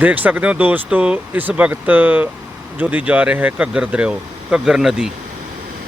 ਦੇਖ ਸਕਦੇ ਹੋ ਦੋਸਤੋ ਇਸ ਵਕਤ ਜੋ ਦੀ ਜਾ ਰਿਹਾ ਹੈ ਘੱਗਰ ਦਰਿਓ ਘੱਗਰ ਨਦੀ।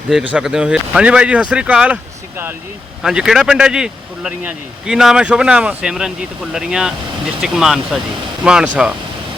ਦੇਖ ਸਕਦੇ ਹੋ ਇਹ। ਹਾਂਜੀ ਬਾਈ ਜੀ ਸਤਿ ਸ੍ਰੀ ਅਕਾਲ। ਸਤਿ ਸ਼੍ਰੀ ਅਕਾਲ ਜੀ। ਹਾਂਜੀ ਕਿਹੜਾ ਪਿੰਡ ਹੈ ਜੀ? ਕੁੱਲਰੀਆਂ ਜੀ। ਕੀ ਨਾਮ ਹੈ ਸ਼ੁਭ ਨਾਮ? ਸਿਮਰਨਜੀਤ ਕੁੱਲਰੀਆਂ ਡਿਸਟ੍ਰਿਕਟ ਮਾਨਸਾ ਜੀ। ਮਾਨਸਾ।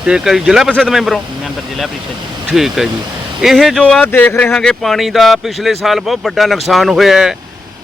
ਤੇ ਕਈ ਜ਼ਿਲ੍ਹਾ ਪ੍ਰੀਸ਼ਦ ਮੈਂਬਰ ਹੋ? ਮੈਂਬਰ ਜ਼ਿਲ੍ਹਾ ਪ੍ਰੀਸ਼ਦ ਜੀ। ਠੀਕ ਹੈ ਜੀ। ਇਹ ਜੋ ਆ ਦੇਖ ਰਹੇ ਹਾਂਗੇ ਪਾਣੀ ਦਾ ਪਿਛਲੇ ਸਾਲ ਬਹੁਤ ਵੱਡਾ ਨੁਕਸਾਨ ਹੋਇਆ ਹੈ।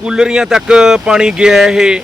ਕੂਲਰੀਆਂ ਤੱਕ ਪਾਣੀ ਗਿਆ ਹੈ। ਇਹ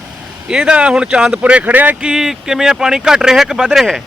ਇਹਦਾ ਹੁਣ ਚਾਂਦਪੁਰੇ ਖੜਿਆ ਕਿ ਕਿਵੇਂ ਆ? ਪਾਣੀ ਘਟ ਰਿਹਾ ਕਿ ਵੱਧ ਰਿਹਾ ਹੈ?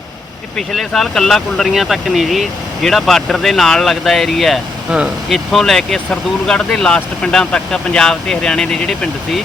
ਇਹ ਪਿਛਲੇ ਸਾਲ ਕੱਲਾ ਕੁੱਲਰੀਆਂ ਤੱਕ ਨਹੀਂ ਜੀ ਜਿਹੜਾ ਬਾਰਡਰ ਦੇ ਨਾਲ ਲੱਗਦਾ ਏਰੀਆ ਹੈ। ਹਾਂ। ਇੱਥੋਂ ਲੈ ਕੇ ਸਰਦੂਲਗੜ੍ਹ ਦੇ ਲਾਸਟ ਪਿੰਡਾਂ ਤੱਕ ਪੰਜਾਬ ਤੇ ਹਰਿਆਣੇ ਦੇ ਜਿਹੜੇ ਪਿੰਡ ਸੀ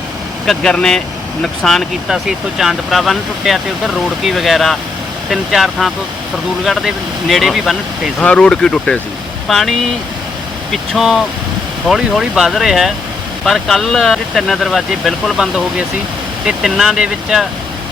ਘੱਗਰ ਨੇ ਨੁਕਸਾਨ ਕੀਤਾ ਸੀ। ਇੱਥੋਂ ਚਾਂਦਪੁਰਾ ਬੰਨ ਟੁੱਟਿਆ ਤੇ ਉਧਰ ਰੋੜਕੀ ਵਗੈਰਾ ਤਿੰਨ ਚਾਰ ਥਾਂ ਤੋਂ ਸਰਦੂਲਗੜ੍ਹ ਦੇ ਨੇੜੇ ਵੀ ਬੰਨ ਟੁੱਟੇ ਸੀ। ਹਾਂ ਰੋਡ ਕੀ ਟੁੱਟੇ ਸੀ। ਪਾਣੀ ਪਿੱਛੋਂ ਹੌਲੀ ਹੌਲੀ ਵੱਧ ਰਿਹਾ ਹੈ ਪਰ ਕੱਲ ਤਿੰਨ ਦਰਵਾਜ਼ੇ ਬਿਲਕੁਲ ਬੰਦ ਹੋ ਗਏ ਸੀ ਤੇ ਤਿੰਨਾਂ ਦੇ ਵਿੱਚ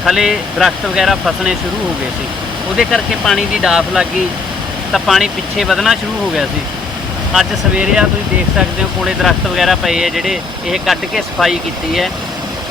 ਹਲੇ ਦਰਖਤ ਵਗੈਰਾ ਫਸਣੇ ਸ਼ੁਰੂ ਹੋ ਗਏ ਸੀ। ਉਹਦੇ ਕਰਕੇ ਪਾਣੀ ਦੀ ਡਾਫ ਲੱਗ ਤਾਂ ਪਾਣੀ ਪਿੱਛੇ ਵਧਣਾ ਸ਼ੁਰੂ ਹੋ ਗਿਆ ਸੀ। ਅੱਜ ਸਵੇਰੇ ਆ ਤੁਸੀਂ ਦੇਖ ਸਕਦੇ ਹੋ ਕੋਲੇ ਦਰਖਤ ਵਗੈਰਾ ਪਏ ਆ ਜਿਹੜੇ ਇਹ ਕੱਢ ਕੇ ਸਫ਼ਾਈ ਕੀਤੀ ਹੈ।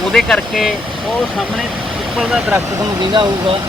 ਉਹਦੇ ਕਰਕੇ ਉਹ ਸਾਹਮਣੇ ਉੱਪਰ ਦਾ ਦਰਖਤ ਤੁਹਾਨੂੰ ਦਿਖਦਾ ਹੋਊਗਾ।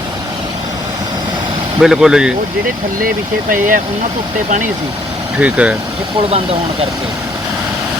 ਬਿਲਕੁਲ ਜੀ। ਉਹ ਜਿਹੜੇ ਥੱਲੇ ਵਿਛੇ ਪਏ ਆ ਉਹਨਾਂ ਤੋਂ ਉੱਤੇ ਪਾਣੀ ਸੀ। ਠੀਕ ਹੈ। ਇਹ ਪੁਲ ਬੰਦ ਹੋਣ ਕਰਕੇ।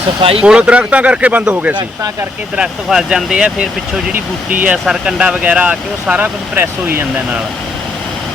ਸਫ਼ਾਈ ਕਰਕੇ- ਦਰਖਤਾਂ ਕਰਕੇ ਬੰਦ ਹੋ ਗਏ ਸੀ। ਦਰਖਤਾਂ ਕਰਕੇ ਦਰਖਤ ਫਸ ਜਾਂਦੇ ਆ ਫਿਰ ਪਿੱਛੋਂ ਜਿਹੜੀ ਬੂਟੀ ਆ ਸਰਕੰਡਾ ਵਗੈਰਾ ਆ ਕੇ ਉਹ ਸਾਰਾ ਕੁਝ ਪ੍ਰੈਸ ਹੋਈ ਜਾਂਦਾ ਨਾਲ।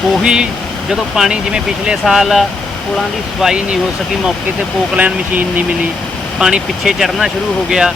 ਉਹੀ ਜਦੋਂ ਪਾਣੀ ਜਿਵੇਂ ਪਿਛਲੇ ਸਾਲ ਪੁਲਾਂ ਦੀ ਸਫ਼ਾਈ ਨਹੀਂ ਹੋ ਸਕੀ ਮੌਕੇ ਤੇ ਪੋਕਲੈਨ ਮਸ਼ੀਨ ਨਹੀਂ ਮਿਲੀ ਪਾਣੀ ਪਿੱਛੇ ਚੜਨਾ ਸ਼ੁਰੂ ਹੋ ਗਿਆ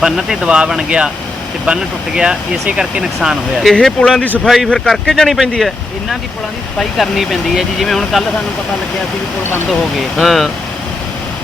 ਬੰਨ ਤੇ ਦਬਾਅ ਬਣ ਗਿਆ ਤੇ ਬੰਨ ਟੁੱਟ ਗਿਆ ਇਸੇ ਕਰਕੇ ਨੁਕਸਾਨ ਹੋਇਆ। ਇਹ ਪੁਲਾਂ ਦੀ ਸਫ਼ਾਈ ਫਿਰ ਕਰਕੇ ਜਾਣੀ ਪੈਂਦੀ ਹੈ? ਇਹਨਾਂ ਦੀ ਪੁਲਾਂ ਦੀ ਸਫ਼ਾਈ ਕਰਨੀ ਪੈਂਦੀ ਹੈ ਜੀ ਜਿਵੇਂ ਹੁਣ ਕੱਲ ਸਾਨੂੰ ਪਤਾ ਲੱਗਿਆ ਸੀ ਵੀ ਪੁਲ ਬੰਦ ਹੋ ਗਏ। ਹਾਂ।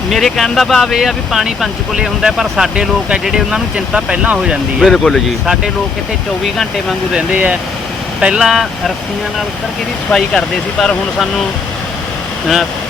ਮੇਰੇ ਕਹਿਣ ਦਾ ਭਾਵ ਇਹ ਆ ਵੀ ਪਾਣੀ ਪੰਚਕੂਲੇ ਹੁੰਦਾ ਪਰ ਸਾਡੇ ਲੋਕ ਆ ਜਿਹੜੇ ਉਹਨਾਂ ਨੂੰ ਚਿੰਤਾ ਪਹਿਲਾਂ ਹੋ ਜਾਂਦੀ ਹੈ। ਬਿਲਕੁਲ ਜੀ। ਸਾਡੇ ਲੋਕ ਇੱਥੇ 24 ਘੰਟੇ ਵਾਂਗੂ ਰਹਿੰਦੇ ਆ ਪਹਿਲਾਂ ਰੱਸੀਆਂ ਨਾਲ ਉੱਤਰ ਕੇ ਦੀ ਸਫ਼ਾਈ ਕਰਦੇ ਸੀ ਪਰ ਹੁਣ ਸਾਨੂੰ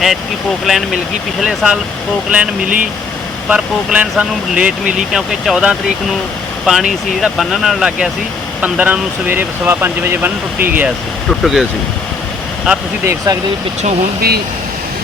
ਐਤਕੀ ਪੋਕਲੈਨ ਮਿਲ ਗਈ। ਪਿਛਲੇ ਸਾਲ ਪੋਕਲੈਨ ਮਿਲੀ ਪਰ ਪੋਕਲੈਨ ਸਾਨੂੰ ਲੇਟ ਮਿਲੀ ਕਿਉਂਕਿ 14 ਤਰੀਕ ਨੂੰ ਪਾਣੀ ਸੀ ਜਿਹੜਾ ਬੰਨ੍ਹਣ ਨਾਲ ਲੱਗ ਗਿਆ ਸੀ 15 ਨੂੰ ਸਵੇਰੇ ਸਵਾ ਪੰਜ ਵਜੇ ਬੰਨ ਟੁੱਟੀ ਗਿਆ ਸੀ। ਟੁੱਟ ਗਏ ਸੀ। ਆ ਤੁਸੀਂ ਦੇਖ ਸਕਦੇ ਹੋ ਪਿੱਛੋਂ ਹੁਣ ਵੀ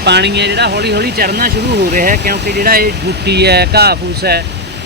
ਪਾਣੀ ਹੈ ਜਿਹੜਾ ਹੌਲੀ ਹੌਲੀ ਚੜਨਾ ਸ਼ੁਰੂ ਹੋ ਰਿਹਾ ਹੈ ਕਿਉਂਕਿ ਜਿਹੜਾ ਇਹ ਬੂਟੀ ਹੈ ਘਾਹ ਫੂਸ ਹੈ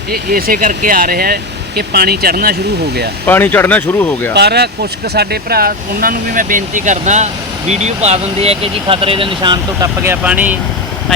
ਇਹ ਇਸੇ ਕਰਕੇ ਆ ਰਿਹਾ ਹੈ। ਕਿ ਪਾਣੀ ਚੜਨਾ ਸ਼ੁਰੂ ਹੋ ਗਿਆ। ਪਾਣੀ ਚੜਨਾ ਸ਼ੁਰੂ ਹੋ ਗਿਆ। ਪਰ ਕੁਛ ਕੁ ਸਾਡੇ ਭਰਾ ਉਹਨਾਂ ਨੂੰ ਵੀ ਮੈਂ ਬੇਨਤੀ ਕਰਦਾ ਵੀਡੀਓ ਪਾ ਦਿੰਦੇ ਆ ਕਿ ਜੀ ਖਤਰੇ ਦੇ ਨਿਸ਼ਾਨ ਤੋਂ ਟੱਪ ਗਿਆ ਪਾਣੀ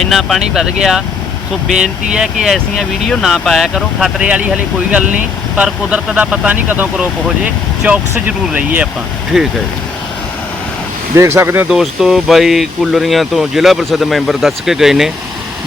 ਇੰਨਾ ਪਾਣੀ ਵੱਧ ਗਿਆ। ਸੋ ਬੇਨਤੀ ਹੈ ਕਿ ਐਸੀਆਂ ਵੀਡੀਓ ਨਾ ਪਾਇਆ ਕਰੋ ਖਤਰੇ ਵਾਲੀ ਹਲੇ ਕੋਈ ਗੱਲ ਨਹੀਂ ਪਰ ਕੁਦਰਤ ਦਾ ਪਤਾ ਨਹੀਂ ਕਦੋਂ ਕਰੋਪ ਹੋ ਜੇ ਚੌਕਸ ਜ਼ਰੂਰ ਰਹੀਏ ਆਪਾਂ। ਠੀਕ ਹੈ ਜੀ। ਦੇਖ ਸਕਦੇ ਹੋ ਦੋਸਤੋ ਬਾਈ ਕੂਲਰੀਆਂ ਤੋਂ ਜ਼ਿਲ੍ਹਾ ਪ੍ਰੀਸ਼ਦ ਮੈਂਬਰ ਦੱਸ ਕੇ ਗਏ ਨੇ।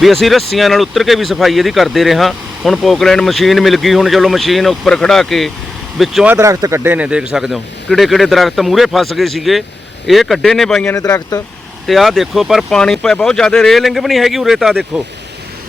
ਵੀ ਅਸੀਂ ਰੱਸੀਆਂ ਨਾਲ ਉਤਰ ਕੇ ਵੀ ਸਫ਼ਾਈ ਇਹਦੀ ਕਰਦੇ ਰਹੇ ਹਾਂ ਹੁਣ ਪੋਕਲੈਂਡ ਮਸ਼ੀਨ ਮਿਲ ਗਈ, ਹੁਣ ਚਲੋ ਮਸ਼ੀਨ ਉੱਪਰ ਖੜਾ ਕੇ ਵਿੱਚੋਂ ਆ ਦਰਖਤ ਕੱਢੇ ਨੇ, ਦੇਖ ਸਕਦੇ ਹੋ। ਕਿਹੜੇ ਕਿਹੜੇ ਦਰਖਤ ਮੂਰੇ ਫਸ ਗਏ ਸੀਗੇ। ਇਹ ਕੱਢੇ ਨੇ ਪਾਈਆਂ ਨੇ ਦਰਖਤ। ਤੇ ਆਹ ਦੇਖੋ, ਪਰ ਪਾਣੀ ਪੈ, ਬਹੁਤ ਜ਼ਿਆਦਾ ਰੇਲਿੰਗ ਵੀ ਨਹੀਂ ਹੈਗੀ ਉਰੇ ਤਾਂ ਦੇਖੋ।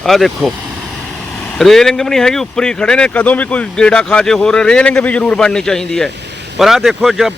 ਆਹ ਦੇਖੋ। ਰੇਲਿੰਗ ਵੀ ਨਹੀਂ ਹੈਗੀ, ਉੱਪਰ ਹੀ ਖੜੇ ਨੇ। ਕਦੋਂ ਵੀ ਕੋਈ ਗੇੜਾ ਖਾ ਜੇ, ਹੋਰ ਰੇਲਿੰਗ ਵੀ ਜ਼ਰੂਰ ਬਣਨੀ ਚਾਹੀਦੀ ਹੈ। ਪਰ ਆਹ ਦੇਖੋ ਜਦ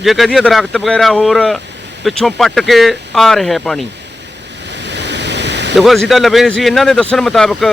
ਜੇ ਕਹਦੀਏ ਦਰਖਤ ਵਗੈਰਾ ਹੋਰ ਪਿੱਛੋਂ ਪੱਟ ਕੇ ਆ ਰਿਹਾ ਪਾਣੀ। ਦੇਖੋ ਅਸੀਂ ਤਾਂ ਲਵੇ ਨਹੀਂ ਸੀ। ਇਹਨਾਂ ਦੇ ਦੱਸਣ ਮੁਤਾਬਕ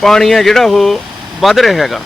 ਪਾਣੀ ਹੈ ਜਿਹੜਾ ਉਹ ਵੱਧ ਰਿਹਾ ਹੈਗਾ।